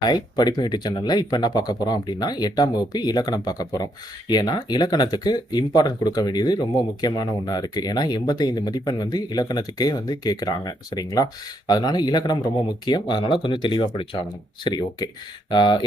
ஐ படிப்பு யூடியூப் சேனலில் இப்போ என்ன பார்க்க போகிறோம் அப்படின்னா எட்டாம் வகுப்பு இலக்கணம் பார்க்க போகிறோம் ஏன்னா இலக்கணத்துக்கு இம்பார்ட்டன்ட் கொடுக்க வேண்டியது ரொம்ப முக்கியமான ஒன்றா இருக்குது ஏன்னா எண்பத்தைந்து மதிப்பெண் வந்து இலக்கணத்துக்கே வந்து கேட்குறாங்க சரிங்களா? அதனால் இலக்கணம் ரொம்ப முக்கியம். அதனால் கொஞ்சம் தெளிவாக படித்தாகணும் சரி ஓகே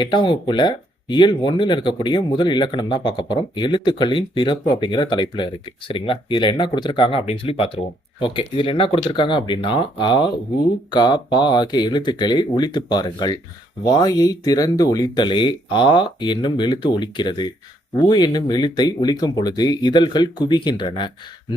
எட்டாம் வகுப்பில் இயல் ஒன்றில் இருக்கக்கூடிய முதல் இலக்கணம் தான் பார்க்க போகிறோம் எழுத்துக்களின் பிறப்பு அப்படிங்கிற தலைப்பில் இருக்குது சரிங்களா? இதில் என்ன கொடுத்துருக்காங்க அப்படின்னு சொல்லி பார்த்துருவோம். ஓகே. இதில் என்ன கொடுத்துருக்காங்க அப்படின்னா அ உ க ப ஆகிய எழுத்துக்களை ஒழித்து பாருங்கள். வாயை திறந்து ஒழித்தலே ஆ என்னும் எழுத்து ஒழிக்கிறது. ஊ என்னும் எழுத்தை ஒழிக்கும் பொழுது இதழ்கள் குவிகின்றன.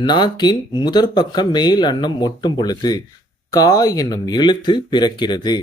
நாக்கின் முதற் பக்கம் மேல் அன்னம் ஒட்டும் பொழுது கா என்னும் எழுத்து பிறக்கிறது.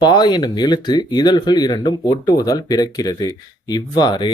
பா என்னும் எழுத்து இதழ்கள் இரண்டும் ஒட்டுவதால் பிறக்கிறது. இவ்வாறு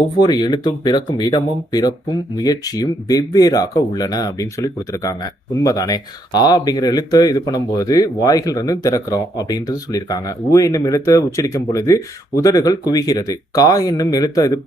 ஒவ்வொரு எழுத்தும் பிறக்கும் இடமும் பிறப்பும் முயற்சியும் வெவ்வேறாக உள்ளன அப்படின்னு சொல்லி கொடுத்துருக்காங்க. உண்மைதானே? ஆ அப்படிங்கிற எழுத்தை இது பண்ணும்போது வாய்கள் ரெண்டும் திறக்கிறோம் அப்படின்றது சொல்லியிருக்காங்க. ஊ என்னும் எழுத்தை உச்சரிக்கும் பொழுது உதடுகள் குவிகிறது. கா என்னும் எழுத்தை இது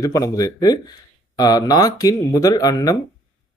இது பண்ணும்போது நாக்கின் முதல் அன்னம்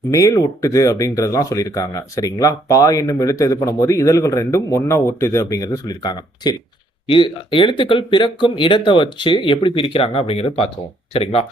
மேல் ஒட்டுது அப்படின்றதெல்லாம் சொல்லியிருக்காங்க. சரிங்களா? பா என்னும் எழுத்து இது பண்ணும்போது இதழ்கள் ரெண்டும் ஒன்றா ஒட்டுது அப்படிங்கிறது சொல்லியிருக்காங்க. சரி. இ- எழுத்துக்கள் பிறக்கும் இடத்தை வச்சு எப்படி பிரிக்கிறாங்க அப்படிங்கிறத பார்த்துருவோம். சரிங்களா?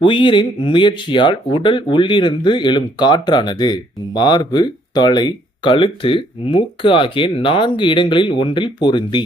உயிரின் முயற்சியால் உடல் உள்ளிருந்து எழும் காற்றானது மார்பு தலை கழுத்து மூக்கு ஆகிய நான்கு இடங்களில் ஒன்றில் பொருந்தி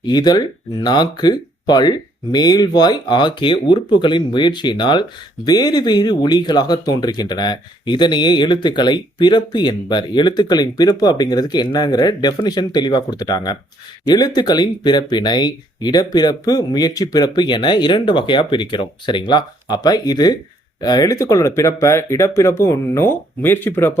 இதழ் நாக்கு பல் மேல்வாய் ஆகிய உறுப்புகளின் முயற்சியினால் வேறு வேறு ஒளிகளாக தோன்றுகின்றன. இதனையே எழுத்துக்களை பிறப்பு என்பர். எழுத்துக்களின் பிறப்பு அப்படிங்கிறதுக்கு என்னங்கிற டெஃபினிஷன் தெளிவாக கொடுத்துட்டாங்க. எழுத்துக்களின் பிறப்பினை இடப்பிறப்பு முயற்சி பிறப்பு என இரண்டு வகையாக பிரிக்கிறோம். சரிங்களா? அப்ப இது எழுத்துக்களோட பிறப்பை இடப்பிறப்பு ஒன்றும் முயற்சி பிறப்பு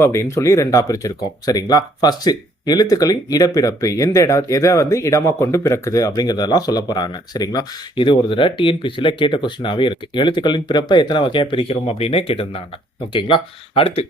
அப்படின்னு சொல்லி ரெண்டாக பிரிச்சிருக்கோம். சரிங்களா? ஃபர்ஸ்ட் எழுத்துக்களின் இடப்பிறப்பு எந்த இட எதை வந்து இடமாக கொண்டு பிறக்குது அப்படிங்கிறதெல்லாம் சொல்ல போகிறாங்க சரிங்களா? இது ஒரு தடவை டிஎன்பிசியில் கேட்ட கொஸ்டினாகவே இருக்குது எழுத்துக்களின் பிறப்பை எத்தனை வகையாக பிரிக்கிறோம் அப்படின்னே கேட்டிருந்தாங்க. ஓகேங்களா? அடுத்து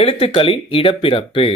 எழுத்துக்களின் இடப்பிறப்பு.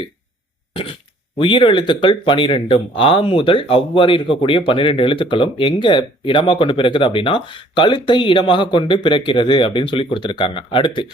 உயிர் எழுத்துக்கள் பனிரெண்டும். ஆ முதல் அவ்வாறு இருக்கக்கூடிய பன்னிரெண்டு எழுத்துக்களும் எங்க இடமா கொண்டு பிறக்குது அப்படின்னா கழுத்தை இடமாக கொண்டு பிறக்கிறது அப்படின்னு சொல்லி கொடுத்துருக்காங்க. அடுத்து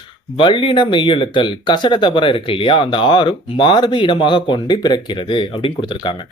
வல்லின மெய்யெழுத்தல் கசட தபர இருக்கு இல்லையா? அந்த ஆறும் மார்பு இடமாக கொண்டு பிறக்கிறது அப்படின்னு கொடுத்துருக்காங்க.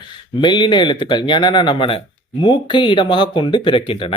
மெல்லின எழுத்துக்கள் ஞான நம்மன மூக்கை இடமாக கொண்டு பிறக்கின்றன.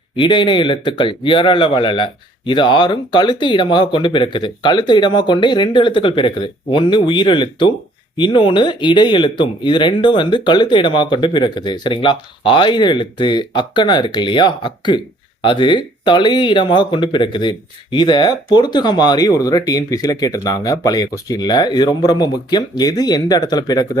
இடையின எழுத்துக்கள் வியரள வளல இது ஆறும் கழுத்தை இடமாக கொண்டு பிறக்குது. கழுத்தை இடமாக கொண்டே ரெண்டு எழுத்துக்கள் பிறக்குது. ஒன்று உயிரெழுத்தும் இன்னொன்று இடை எழுத்தும் இது ரெண்டும் வந்து கழுத்து இடமாக கொண்டு பிறக்குது. சரிங்களா? ஆயுத எழுத்து அக்கனா இருக்கு இல்லையா? அக்கு. அது தலையை இடமாக கொண்டு பிறக்குது. இதை பொறுத்துக மாதிரி ஒரு தடவை டிஎன்பிசியில் கேட்டிருந்தாங்க பழைய கொஸ்டின்ல இது ரொம்ப ரொம்ப முக்கியம். எது எந்த இடத்துல பிறக்குது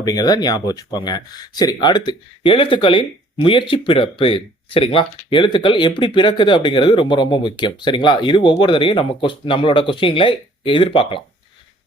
அப்படிங்கிறத ஞாபகம் வச்சுக்கோங்க. சரி அடுத்து. எழுத்துக்களின் முயற்சி பிறப்பு. சரிங்களா? எழுத்துக்கள் எப்படி பிறக்குது அப்படிங்கிறது ரொம்ப ரொம்ப முக்கியம். சரிங்களா? இது ஒவ்வொரு தடையும் நம்ம கொஸ் நம்மளோட கொஸ்டின்ல எதிர்பார்க்கலாம்.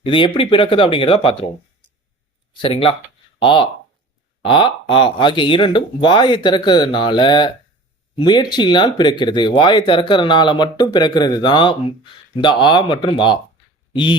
இது எப்படி பிறக்குது அப்படிங்கிறத பார்த்துருவோம். சரிங்களா? ஆ ஆ ஆ ஆகிய இரண்டும் வாயை திறக்கிறதுனால முயற்சியினால் பிறக்கிறது. வாயை திறக்கிறதுனால மட்டும் பிறக்கிறது தான் இந்த ஆ மற்றும் ஆ. இ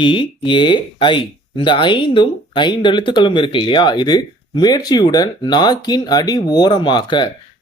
இ ஏ ஐ. இந்த ஐந்தும் ஐந்து எழுத்துக்களும் இருக்கு இல்லையா? இது முயற்சியுடன் நாக்கின் அடி ஓரமாக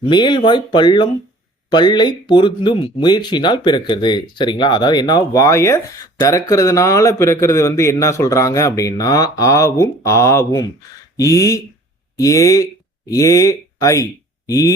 மேல்வாய் பள்ளம் பல்லை பொருந்தும் முயற்சினால் பிறக்குது. சரிங்களா? அதாவது என்ன? வாயை திறக்கிறதுனால பிறக்கிறது வந்து என்ன சொல்றாங்க அப்படின்னா ஆவும் ஆவும். இ ஏ ஏ ஐ. இ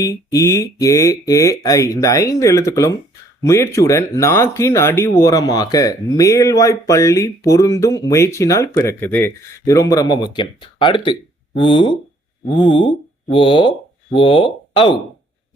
ஏ ஏ ஐ. இந்த ஐந்து எழுத்துக்களும் முயற்சியுடன் நாக்கின் அடி ஓரமாக மேல்வாய் பள்ளி பொருந்தும் முயற்சினால் பிறக்குது. இது ரொம்ப ரொம்ப முக்கியம். அடுத்து உ உ ஓ ஓ ஔ.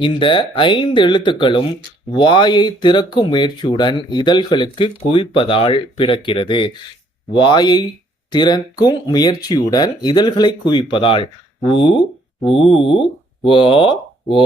இந்த ஐந்து எழுத்துக்களும் வாயை திறக்கும் முயற்சியுடன் இதழ்களுக்கு குவிப்பதால் பிறக்கிறது. வாயை திறக்கும் முயற்சியுடன் இதழ்களை குவிப்பதால் உ ஊ ஓ ஓ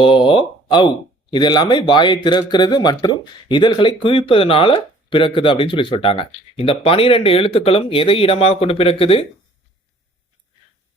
ஔ. இது எல்லாமே வாயை திறக்கிறது மற்றும் இதழ்களை குவிப்பதனால பிறக்குது அப்படின்னு சொல்லி சொல்லிட்டாங்க. இந்த பனிரெண்டு எழுத்துக்களும் எதை இடமாக கொண்டு பிறக்குது?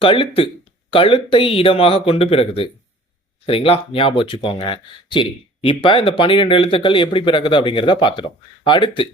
கழுத்து கழுத்தை இடமாக கொண்டு பிறக்குது. சரிங்களா? ஞாபகம் வச்சுக்கோங்க. சரி இப்போ இந்த பன்னிரெண்டு எழுத்துக்கள் எப்படி பிறக்குது அப்படிங்கிறத பார்த்துட்டோம். அடுத்து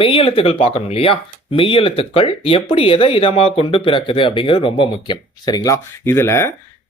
மெய்யெழுத்துக்கள் பார்க்கணும் இல்லையா? மெய்யெழுத்துக்கள் எப்படி எதை இதமாக கொண்டு பிறக்குது அப்படிங்கிறது ரொம்ப முக்கியம். சரிங்களா? இதில்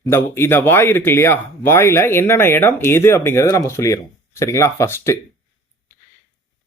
இந்த இந்த வாய் இருக்கு இல்லையா? வாயில் என்னென்ன இடம் எது அப்படிங்கிறத நம்ம சொல்லிடுறோம். சரிங்களா? ஃபஸ்ட்டு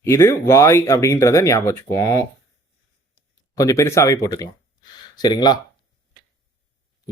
இது வாய் அப்படின்றத ஞாபகம் வச்சுக்குவோம். கொஞ்சம் பெருசாகவே போட்டுக்கலாம். சரிங்களா?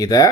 இதை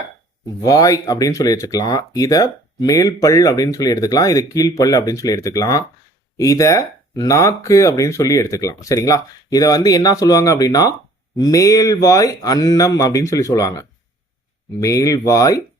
வாய் அப்படின்னு சொல்லி வச்சுக்கலாம். இதை மேல் பல் அப்படின்னு சொல்லி எடுத்துக்கலாம். இது கீழ்பல் அப்படின்னு சொல்லி எடுத்துக்கலாம். இதை நாக்கு அப்படின்னு சொல்லி எடுத்துக்கலாம். சரிங்களா? இதை வந்து என்ன சொல்லுவாங்க அப்படின்னா மேல்வாய் அன்னம் அப்படின்னு சொல்லி சொல்லுவாங்க. மேல்வாய்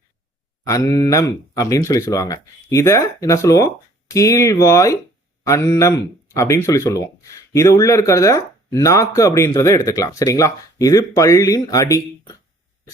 அன்னம் அப்படின்னு சொல்லி சொல்லுவாங்க. இதை என்ன சொல்லுவோம்? கீழ்வாய் அன்னம் அப்படின்னு சொல்லி சொல்லுவோம். இது உள்ள இருக்கிறத நாக்கு அப்படின்றத எடுத்துக்கலாம். சரிங்களா? இது பல்லின் அடி.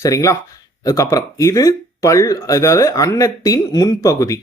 சரிங்களா? அதுக்கப்புறம் இது பல் அதாவது அன்னத்தின் முன்பகுதி.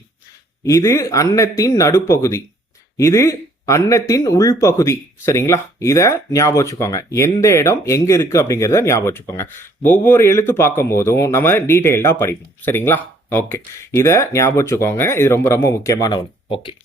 இது அன்னத்தின் நடுப்பகுதி. இது அன்னத்தின் உள்பகுதி. சரிங்களா? இதை ஞாபகம் வச்சுக்கோங்க. எந்த இடம் எங்க இருக்கு அப்படிங்கிறத ஞாபகம் வச்சுக்கோங்க. ஒவ்வொரு எழுத்து பார்க்கும் போதும் நம்ம டீட்டெயில்டா படிப்போம். சரிங்களா? ஓகே. இதை ஞாபகம் வச்சுக்கோங்க. இது ரொம்ப ரொம்ப முக்கியமான ஒன்று ஓகே.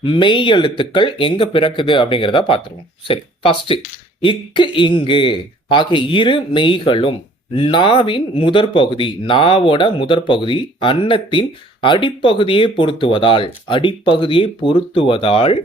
மெய் எழுத்துக்கள் எங்க பிறக்குது அப்படிங்கிறத பார்த்துருவோம். சரி. ஃபர்ஸ்ட் இக்கு இங்கு ஆகிய இரு மெய்களும் நாவின் முதற் பகுதி நாவோட முதற் பகுதி அன்னத்தின் அடிப்பகுதியை பொருத்துவதால் அடிப்பகுதியை பொருத்துவதால்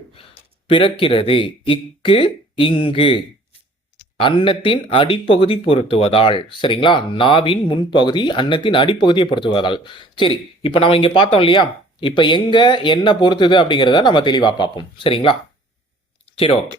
பிறக்கிறது. இக்கு இங்கு. அன்னத்தின் அடிப்பகுதி பொருத்துவதால் சரிங்களா? நாவின் முன்பகுதி அன்னத்தின் அடிப்பகுதியை பொருத்துவதால். சரி இப்போ நம்ம இங்க பார்த்தோம் இல்லையா? இப்போ எங்க என்ன பொறுத்துது அப்படிங்கிறத நம்ம தெளிவா பார்ப்போம். சரிங்களா? சரி ஓகே.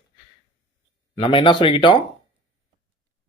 நம்ம என்ன சொல்லிக்கிட்டோம்?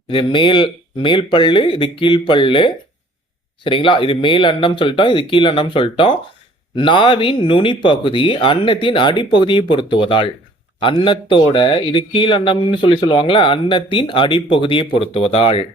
இது மேல் மேல் பல்லு இது கீழ்ப்பல்லு சரிங்களா? இது மேல் அன்னம் சொல்லிட்டோம் இது கீழ் அன்னம் சொல்லிட்டோம். நாவின் நுனிப்பகுதி அன்னத்தின் அடிப்பகுதியை பொருத்துவதால். அன்னத்தோட இது கீழ் அன்னம்னு சொல்லி சொல்லுவாங்களா அன்னத்தின் அடிப்பகுதியை பொருத்துவதால்.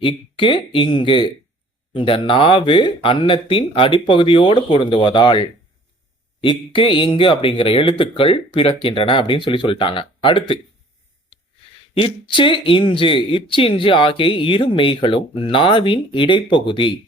இக்கு இங்கு. இந்த நாவு அன்னத்தின் அடிப்பகுதியோடு பொருந்துவதால். இக்கு இங்கு அப்படிங்கிற எழுத்துக்கள் பிறக்கின்றன அப்படின்னு சொல்லி சொல்லிட்டாங்க. அடுத்து. இச்சு இஞ்சு இச்சு இஞ்சு ஆகிய இரு மெய்களும் நாவின் இடைப்பகுதி.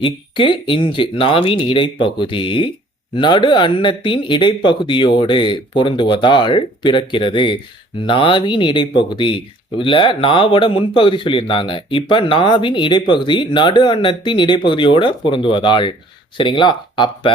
இக்கு இஞ்சு நாவின் இடைப்பகுதி நடு அன்னத்தின் இடைப்பகுதியோடு பொருந்துவதால் பிறக்கிறது. நாவின் இடைப்பகுதி. இல்ல நாவோட முன்பகுதி சொல்லியிருந்தாங்க. இப்ப நாவின் இடைப்பகுதி நடு அன்னத்தின் இடைப்பகுதியோட பொருந்துவதால். சரிங்களா? அப்ப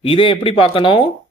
இதை எப்படி பார்க்கணும்?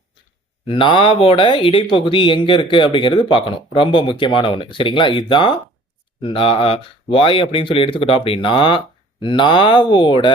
நாவோட இடைப்பகுதி எங்கே இருக்குது அப்படிங்கிறது பார்க்கணும். ரொம்ப முக்கியமான ஒன்று சரிங்களா? இதுதான் வாய் அப்படின்னு சொல்லி எடுத்துக்கிட்டோம் அப்படின்னா நாவோட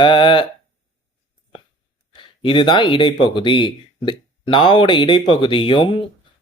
இதுதான் இடைப்பகுதி. இந்த நாவோட இடைப்பகுதியும்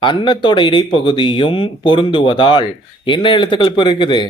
அன்னத்தோட இடைப்பகுதியும் பொருந்துவதால் என்ன எழுத்துக்கள் பிறக்குது?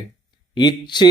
இச்சு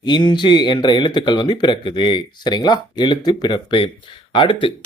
இஞ்சு என்ற எழுத்துக்கள் வந்து பிறக்குது. சரிங்களா? எழுத்து பிறப்பு. அடுத்து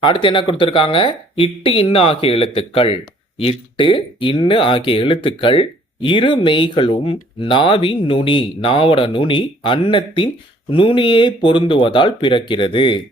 அடுத்து என்ன கொடுத்துருக்காங்க? இட்டு இன்னு ஆகிய எழுத்துக்கள். இட்டு இன்னு ஆகிய எழுத்துக்கள். இரு மெய்களும் நாவின் நுனி நாவோட நுனி அன்னத்தின் நுனியை பொருந்துவதால் பிறக்கிறது.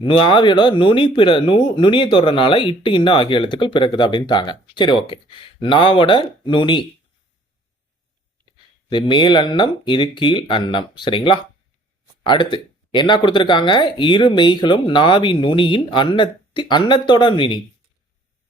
நாவியோட நுனி பிற நு நுனியை தொடுறனால இட்டு இன்னு ஆகிய எழுத்துக்கள் பிறக்குது அப்படின்னு தாங்க சரி ஓகே. நாவோட நுனி. இது மேல் அன்னம் இது கீழ் அன்னம். சரிங்களா? அடுத்து. என்ன கொடுத்துருக்காங்க? இரு மெய்களும் நாவின் நுனியின் அன்னத்தி அன்னத்தோட நுனி.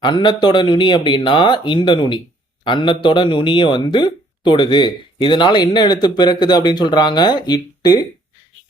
அன்னத்தோட நுனி அப்படின்னா இந்த நுனி. அன்னத்தோட நுனியை வந்து தொடுது. இதனால என்ன எழுத்து பிறக்குது அப்படின்னு சொல்றாங்க? இட்டு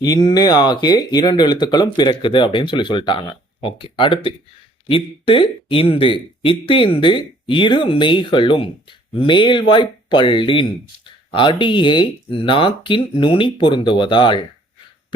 இன்னு ஆகிய இரண்டு எழுத்துக்களும் பிறக்குது அப்படின்னு சொல்லி சொல்லிட்டாங்க. ஓகே அடுத்து. இத்து இந்து. இத்து இந்து இரு மெய்களும் மேல்வாய்ப்பள்ளின் அடியை நாக்கின் நுனி பொருந்துவதால்.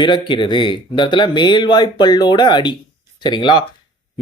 பிறக்கிறது. இந்த இடத்துல மேல்வாய்ப்பல்லோட அடி. சரிங்களா?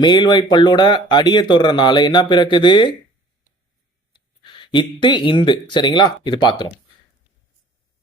மேல்வாய்ப்பல்லோட அடியை தொடுறனால என்ன பிறக்குது? இத்து இந்து. சரிங்களா? இது பாத்திரம்.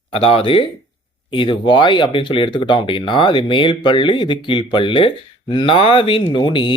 அதாவது இது வாய் அப்படின்னு சொல்லி எடுத்துக்கிட்டோம் அப்படின்னா இது மேல் பல்லு இது கீழ்ப்பல்லு நாவின் நுனி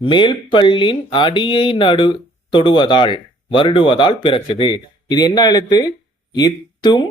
மேல்பல்லின் அடியை நடு தொடுவதால் வருடுவதால் பிறக்குது. இது என்ன எழுத்து? இத்தும்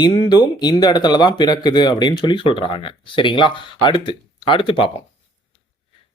இந்தும் இந்த இடத்துல தான் பிறக்குது அப்படின்னு சொல்லி சொல்றாங்க. சரிங்களா? அடுத்து அடுத்து பார்ப்போம்.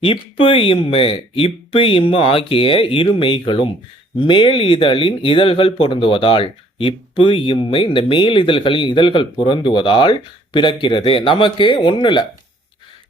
இப்பு இம்மு இப்பு இம்மு ஆகிய இரு மெய்களும் மேல் இதழின் இதழ்கள் பொருந்துவதால் இப்பு இம்மை இந்த மேல் இதழ்களின் இதழ்கள் பொருந்துவதால் பிறக்கிறது. நமக்கு ஒன்றும் இல்லை.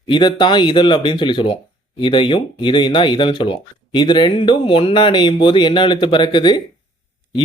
இதைத்தான் இதழ் அப்படின்னு சொல்லி சொல்லுவோம். இதையும் இதையும் தான் இதழ்னு சொல்லுவோம். இது ரெண்டும் ஒன்னா நெய்யும் போது என்ன எழுத்து பிறக்குது?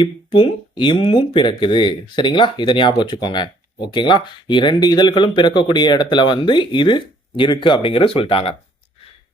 இப்பும் இம்மும் பிறக்குது. சரிங்களா? இதை ஞாபகம் வச்சுக்கோங்க. ஓகேங்களா? இரண்டு இதழ்களும் பிறக்கக்கூடிய இடத்துல வந்து இது இருக்கு அப்படிங்கிறத சொல்லிட்டாங்க.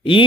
ஈ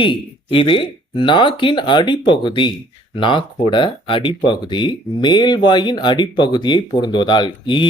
இது நாக்கின் அடிப்பகுதி. நாக்கோட அடிப்பகுதி மேல்வாயின் அடிப்பகுதியை பொருந்துவதால் ஈ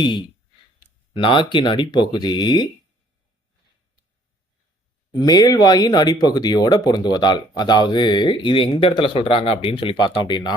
நாக்கின் அடிப்பகுதி மேல்வாயின் அடிப்பகுதியோட பொருந்துவதால். அதாவது இது எந்த இடத்துல சொல்றாங்க அப்படின்னு சொல்லி பார்த்தோம் அப்படின்னா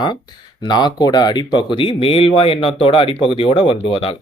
நாக்கோட அடிப்பகுதி மேல்வாய் எண்ணத்தோட அடிப்பகுதியோட வருந்துவதால்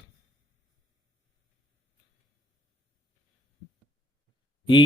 இ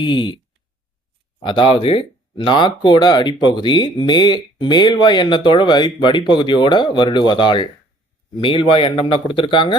அதாவது நாக்கோட அடிப்பகுதி மே மேல்வாய் எண்ணத்தோட வடி வடிப்பகுதியோட வருடுவதால். மேல்வாய் எண்ணம்னா கொடுத்துருக்காங்க.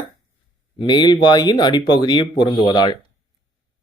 மேல்வாயின் அடிப்பகுதியை பொருந்துவதால்.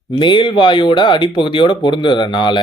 மேல்வாயோட அடிப்பகுதியோட பொருந்துறதுனால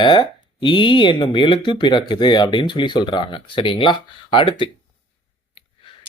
ஈ என்னும் எழுத்து பிறக்குது அப்படின்னு சொல்லி சொல்றாங்க. சரிங்களா? அடுத்து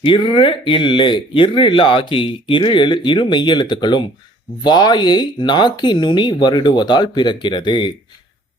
இரு இல்லு. இரு இல்ல ஆகி இரு எழு இரு மெய்யெழுத்துக்களும் வாயை நாக்கி நுனி வருடுவதால் பிறக்கிறது.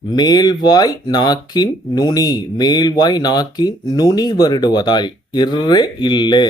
மேல்வாய் நாக்கின் நுனி மேல்வாய் நாக்கின் நுனி வருடுவதால் இரு இல்லு.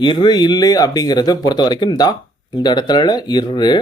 இரு இல்லு அப்படிங்கிறத பொறுத்த வரைக்கும் தான் இந்த இடத்துல இரு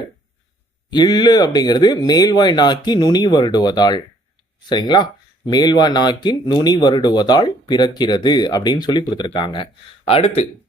இல்லு அப்படிங்கிறது மேல்வாய் நாக்கி நுனி வருடுவதால். சரிங்களா? மேல்வாய் நாக்கின் நுனி வருடுவதால் பிறக்கிறது அப்படின்னு சொல்லி கொடுத்துருக்காங்க. அடுத்து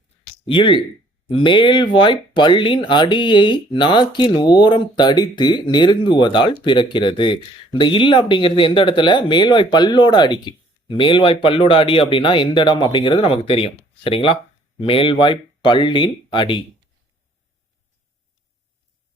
இல் மேல்வாய் பல்லின் அடியை நாக்கின் ஓரம் தடித்து நெருங்குவதால் பிறக்கிறது. இந்த இல் அப்படிங்கிறது எந்த இடத்துல? மேல்வாய் பல்லோட அடிக்கு. மேல்வாய் பல்லோட அடி அப்படின்னா எந்த இடம் அப்படிங்கிறது நமக்கு தெரியும். சரிங்களா? மேல்வாய் பல்லின் அடி.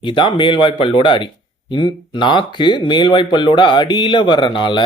இதான் மேல்வாய் பல்லோட அடி. இன் நாக்கு மேல்வாய் பல்லோட வர்றனால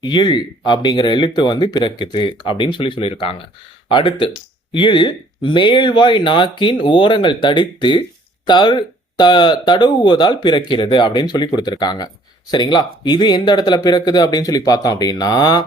இல் அப்படிங்கிற எழுத்து வந்து பிறக்குது அப்படின்னு சொல்லி சொல்லியிருக்காங்க. அடுத்து இல் மேல்வாய் நாக்கின் ஓரங்கள் தடித்து தரு த- தடவுவதால் பிறக்கிறது அப்படின்னு சொல்லி கொடுத்துருக்காங்க. சரிங்களா? இது எந்த இடத்துல பிறக்குது அப்படின்னு சொல்லி பார்த்தோம் அப்படின்னா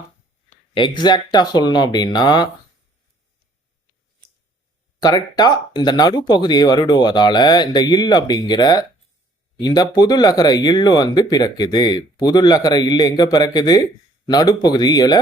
எக்ஸாக்டாக சொல்லணும் அப்படின்னா கரெக்டாக இந்த நடுப்பகுதியை வருடுவதால இந்த இல் அப்படிங்கிற இந்த புதுலகர இல்லு வந்து பிறக்குது. புது லகர இல்லு எங்க பிறக்குது? நடுப்பகுதியில்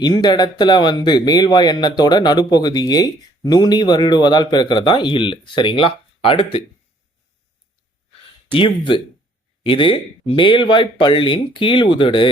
இந்த இடத்துல வந்து மேல்வாய் எண்ணத்தோட நடுப்பகுதியை நுனி வருடுவதால் பிறக்கிறது தான் இல். சரிங்களா? அடுத்து. இவ். இது மேல்வாய் பல்லின் கீழ் உதடு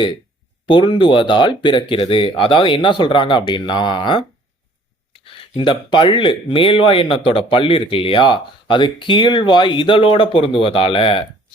பொருந்துவதால் பிறக்கிறது. அதாவது என்ன சொல்றாங்க அப்படின்னா இந்த பல்லு மேல்வாய் எண்ணத்தோட பல்லு இருக்கு இல்லையா? அது கீழ்வாய் இதழோட பொருந்துவதால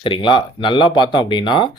சரிங்களா? நல்லா பார்த்தோம் அப்படின்னா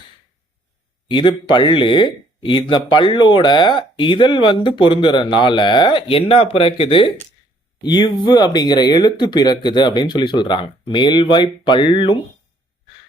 இது பல்லு. இந்த பல்லோட இதழ் வந்து பொருந்துறதுனால என்ன பிறக்குது? இவ்வு அப்படிங்கிற எழுத்து பிறக்குது அப்படின்னு சொல்லி சொல்றாங்க. மேல்வாய் பல்லும்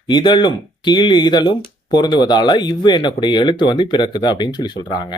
இதழும் கீழ் இதழும் பொருந்துவதால இவ்வு என்னக்கூடிய எழுத்து வந்து பிறக்குது அப்படின்னு சொல்லி சொல்றாங்க.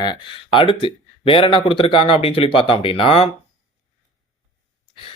அடுத்து வேற என்ன கொடுத்துருக்காங்க அப்படின்னு சொல்லி பார்த்தோம் அப்படின்னா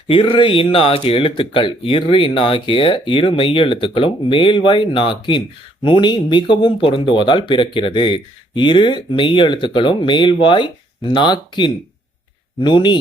இரு இன்ன ஆகிய எழுத்துக்கள் இரு இன்ன ஆகிய இரு மெய்யெழுத்துக்களும் மேல்வாய் நாக்கின் நுனி மிகவும் பொருந்துவதால் பிறக்கிறது. இரு மெய்யெழுத்துக்களும் மேல்வாய் நாக்கின் நுனி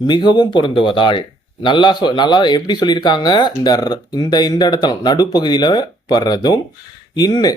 மிகவும் பொருந்துவதால். நல்லா சொ நல்லா எப்படி சொல்லியிருக்காங்க? இந்த இந்த இந்த இடத்துல நடுப்பகுதியில் படுறதும் இன்னு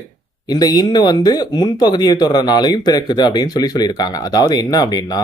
இந்த இன்னு வந்து முன்பகுதியை தொடர்றனாலையும் பிறக்குது அப்படின்னு சொல்லி சொல்லியிருக்காங்க. அதாவது என்ன அப்படின்னா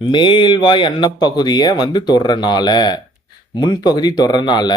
மேல்வாய் அன்னப்பகுதியை வந்து தொடுறனால முன்பகுதி தொடுறனால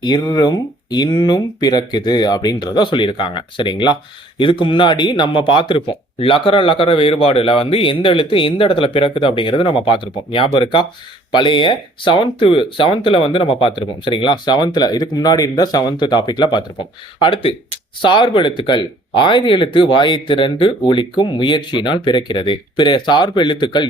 இரும் இன்னும் பிறக்குது அப்படின்றத சொல்லியிருக்காங்க. சரிங்களா? இதுக்கு முன்னாடி நம்ம பார்த்துருப்போம். லகர லகர வேறுபாடுல வந்து எந்த எழுத்து எந்த இடத்துல பிறக்குது அப்படிங்கிறது நம்ம பார்த்துருப்போம். ஞாபகம் இருக்கா? பழைய செவன்த்து செவன்த்தில் வந்து நம்ம பார்த்துருப்போம். சரிங்களா? செவன்த்தில் இதுக்கு முன்னாடி இருந்த செவன்த்து டாப்பிக்கில் பார்த்துருப்போம். அடுத்து சார்பு எழுத்துக்கள் ஆயுத எழுத்து வாயை திறந்து ஒழிக்கும் முயற்சியினால் பிறக்கிறது. பிற சார்பு எழுத்துக்கள்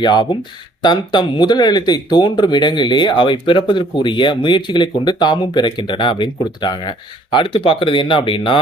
யாவும் தம் தம் முதல் எழுத்தை தோன்றும் இடங்களிலே அவை பிறப்பதற்குரிய முயற்சிகளை கொண்டு தாமும் பிறக்கின்றன அப்படின்னு கொடுத்துட்டாங்க. அடுத்து பார்க்கறது என்ன அப்படின்னா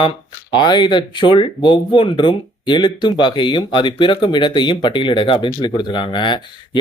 ஆயுத சொல் ஒவ்வொன்றும் எழுத்தும் வகையும் அது பிறக்கும் இடத்தையும் பட்டியலிடுக அப்படின்னு சொல்லி கொடுத்துருக்காங்க.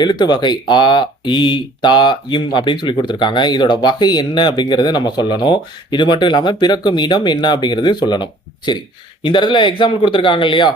எழுத்து வகை ஆ இ தா இம் அப்படின்னு சொல்லி கொடுத்துருக்காங்க. இதோட வகை என்ன அப்படிங்கிறத நம்ம சொல்லணும். இது மட்டும் இல்லாமல் பிறக்கும் இடம் என்ன அப்படிங்கிறது சொல்லணும். சரி. இந்த இடத்துல எக்ஸாம்பிள் கொடுத்துருக்காங்க இல்லையா?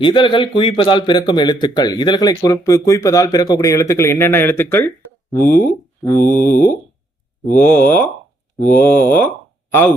இதழ்கள் குவிப்பதால் பிறக்கும் எழுத்துக்கள். இதழ்களை குறிப்பு குவிப்பதால் பிறக்கக்கூடிய எழுத்துக்கள் என்னென்ன எழுத்துக்கள்? உ ஓ ஓ ஔ.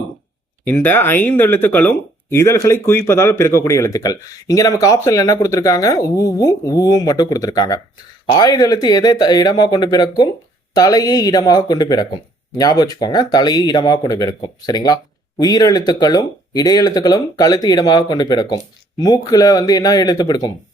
இந்த ஐந்து எழுத்துக்களும் இதழ்களை குவிப்பதால் பிறக்கக்கூடிய எழுத்துக்கள். இங்க நமக்கு ஆப்ஷன் என்ன கொடுத்துருக்காங்க? ஊவும் ஊவும் மட்டும் கொடுத்துருக்காங்க. ஆயுத எழுத்து எதை த- இடமாக கொண்டு பிறக்கும்? தலையை இடமாக கொண்டு பிறக்கும். ஞாபகம் வச்சுக்கோங்க தலையை இடமாக கொண்டு பிறக்கும். சரிங்களா? உயிரெழுத்துக்களும் இடையெழுத்துக்களும் கழுத்து இடமாக கொண்டு பிறக்கும். மூக்குல வந்து என்ன எழுத்து பிறக்கும்?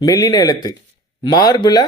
மெல்லின எழுத்து. மார்பில்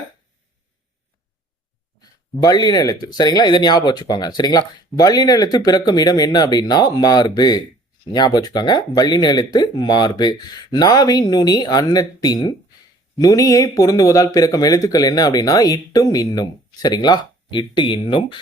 வல்லின எழுத்து. சரிங்களா? இதை ஞாபகம் வச்சுக்கோங்க. சரிங்களா? வல்லின எழுத்து பிறக்கும் இடம் என்ன அப்படின்னா மார்பு. ஞாபகம் வச்சுக்கோங்க. வல்லின எழுத்து மார்பு. நாவின் நுனி அன்னத்தின் நுனியை பொருந்துவதால் பிறக்கும் எழுத்துக்கள் என்ன அப்படின்னா இட்டும் இன்னும். சரிங்களா? இட்டு இன்னும்.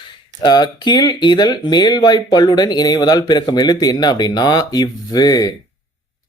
கீழ் இதழ் மேல்வாய் பல்லுடன் இணைவதால் பிறக்கும் எழுத்து என்ன அப்படின்னா இவ்வு.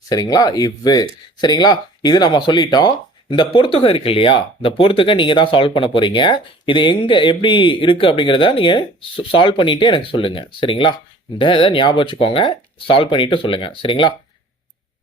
சரிங்களா? இவ்வு. சரிங்களா? இது நம்ம சொல்லிட்டோம். இந்த பொறுத்துக இருக்கு இல்லையா? இந்த பொறுத்துக நீங்க தான் சால்வ் பண்ண போறீங்க. இது எங்க எப்படி இருக்கு அப்படிங்கிறத நீங்க சால்வ் பண்ணிட்டே எனக்கு சொல்லுங்க. சரிங்களா? இதை ஞாபகம் வச்சுக்கோங்க. சால்வ் பண்ணிவிட்டு சொல்லுங்கள் சரிங்களா?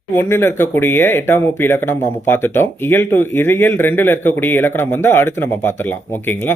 ஒன்றில் இருக்கக்கூடிய எட்டாம் வகுப்பு இலக்கணம் நம்ம பார்த்துட்டோம். இயல் டு இயல் ரெண்டில் இருக்கக்கூடிய இலக்கணம் வந்து அடுத்து நம்ம பார்த்துடலாம். ஓகேங்களா?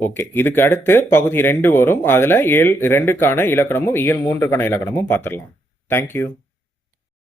ஓகே. இதுக்கு அடுத்து பகுதி ரெண்டு வரும். அதில் ஏழ் ரெண்டுக்கான இலக்கணமும் இயல் மூன்றுக்கான இலக்கணமும் பார்த்துடலாம். தேங்க்யூ